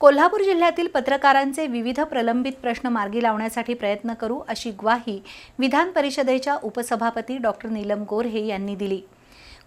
कोल्हापूर जिल्ह्यातील पत्रकारांचे विविध प्रलंबित प्रश्न मार्गी लावण्यासाठी प्रयत्न करू अशी ग्वाही विधान परिषदेच्या उपसभापती डॉक्टर नीलम गोऱ्हे यांनी दिली.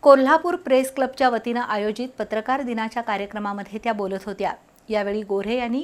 कोल्हापूर प्रेस क्लबच्या वतीनं आयोजित पत्रकार दिनाच्या कार्यक्रमामध्ये त्या बोलत होत्या. यावेळी गोऱ्हे यांनी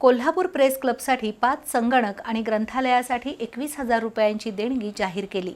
कोल्हापूर प्रेस क्लबसाठी पाच संगणक आणि ग्रंथालयासाठी एकवीस हजार रुपयांची देणगी जाहीर केली.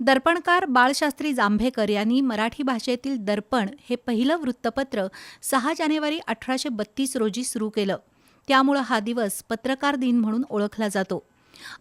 दर्पणकार बाळशास्त्री जांभेकर यांनी मराठी भाषेतील दर्पण हे पहिलं वृत्तपत्र सहा जानेवारी अठराशे बत्तीस रोजी सुरू केलं. त्यामुळं हा दिवस पत्रकार दिन म्हणून ओळखला जातो.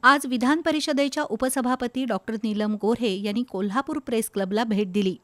आज विधान परिषदेच्या उपसभापती डॉक्टर नीलम गोऱ्हे यांनी कोल्हापूर प्रेस क्लबला भेट दिली.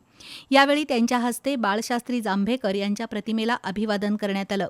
यावेळी त्यांच्या हस्ते बाळशास्त्री जांभेकर यांच्या प्रतिमेला अभिवादन करण्यात आलं.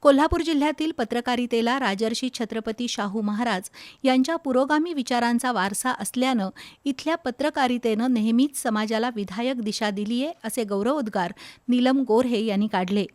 कोल्हापूर जिल्ह्यातील पत्रकारितेला राजर्षी छत्रपती शाहू महाराज यांच्या पुरोगामी विचारांचा वारसा असल्यानं इथल्या पत्रकारितेनं नेहमीच समाजाला विधायक दिशा दिलीये असे गौरवोद्गार नीलम गोऱ्हे यांनी काढले.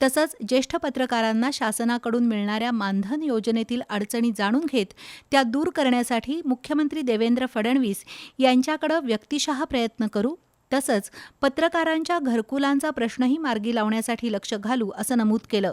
तसंच ज्येष्ठ पत्रकारांना शासनाकडून मिळणाऱ्या मानधन योजनेतील अडचणी जाणून घेत त्या दूर करण्यासाठी मुख्यमंत्री देवेंद्र फडणवीस यांच्याकडे व्यक्तिशः प्रयत्न करू तसंच पत्रकारांच्या घरकुलांचा प्रश्नही मार्गी लावण्यासाठी लक्ष घालू असं नमूद केलं.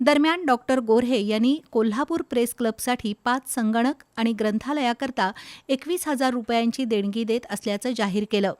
दरम्यान डॉक्टर गोऱ्हे यांनी कोल्हापूर प्रेस क्लबसाठी पाच संगणक आणि ग्रंथालयाकरता एकवीस हजार रुपयांची देणगी देत असल्याचं जाहीर केलं.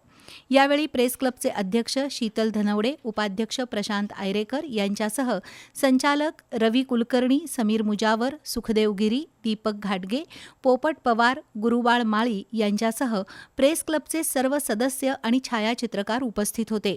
यावेळी प्रेस क्लबचे अध्यक्ष शीतल धनवडे उपाध्यक्ष प्रशांत आयरेकर यांच्यासह संचालक रवी कुलकर्णी समीर मुजावर सुखदेव गिरी दीपक घाटगे पोपट पवार गुरुबाळ माळी यांच्यासह प्रेस क्लबचे सर्व सदस्य आणि छायाचित्रकार उपस्थित होते.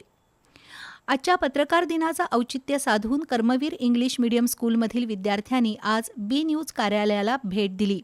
आजच्या पत्रकार दिनाचं औचित्य साधून कर्मवीर इंग्लिश मीडियम स्कूलमधील विद्यार्थ्यांनी आज बी न्यूज कार्यालयाला भेट दिली.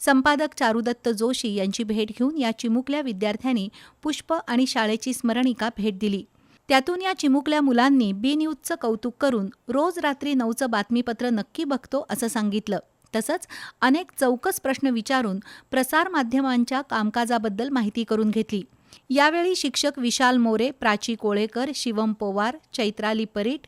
संपादक चारुदत्त जोशी यांची भेट घेऊन या चिमुकल्या विद्यार्थ्यांनी पुष्प आणि शाळेची स्मरणिका भेट दिली. त्यातून या चिमुकल्या मुलांनी बी न्यूजचं कौतुक करून रोज रात्री नऊचं बातमीपत्र नक्की बघतो असं सांगितलं. तसंच अनेक चौकस प्रश्न विचारून प्रसारमाध्यमांच्या कामकाजाबद्दल माहिती करून घेतली. यावेळी शिक्षक विशाल मोरे प्राची कोळेकर शिवम पोवार चैत्राली परीट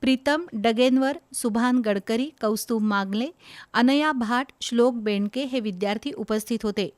प्रीतम डगेनवर सुभान गडकरी कौस्तुभ मागले अनया भाट श्लोक बेंडके हे विद्यार्थी उपस्थित होते.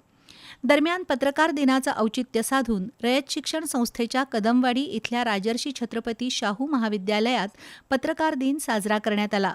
दरम्यान पत्रकार दिनाचं औचित्य साधून रयत शिक्षण संस्थेच्या कदमवाडी इथल्या राजर्षी छत्रपती शाहू महाविद्यालयात पत्रकार दिन साजरा करण्यात आला.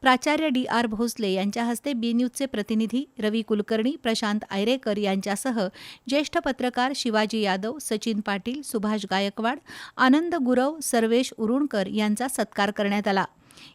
प्राचार्य डी आर भोसले यांच्या हस्ते बी न्यूजचे प्रतिनिधी रवी कुलकर्णी प्रशांत आयरेकर यांच्यासह ज्येष्ठ पत्रकार शिवाजी यादव सचिन पाटील सुभाष गायकवाड आनंद गुरव सर्वेश उरुणकर यांचा सत्कार करण्यात आला.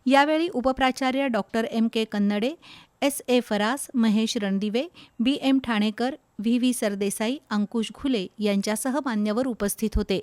यावेळी उपप्राचार्य doctor M K Kannade S A Faras Mahesh Randive B M Thanekar V V Sardesai Ankush Ghule यांच्यासह मान्यवर उपस्थित होते.